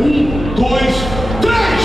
Um, dois, três!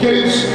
Queridos,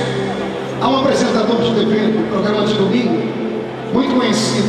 há um apresentador de TV no programa de domingo, muito conhecido.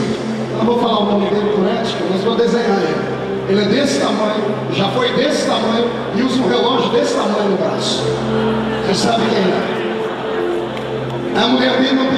Não vou falar o nome dele por ética, mas vou desenhar ele. Ele é desse tamanho, já foi desse tamanho e usa um relógio desse tamanho no braço. Você sabe quem é? A mulher dele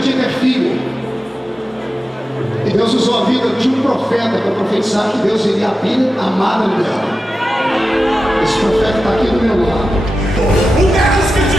usou a vida de um profeta para profetizar que Deus iria abrir a madre dela. Esse profeta está aqui do meu lado. O Deus que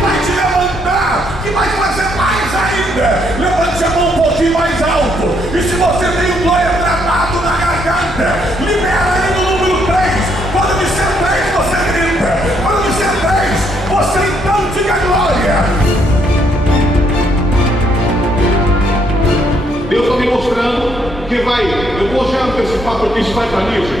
Mostrando que vai, eu vou já antecipar porque isso vai para Níger.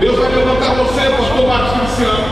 Deus vai levantar você, pastor Marcos Cristiano,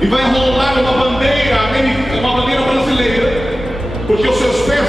e vai enrolar uma bandeira uma bandeira brasileira, porque os seus pés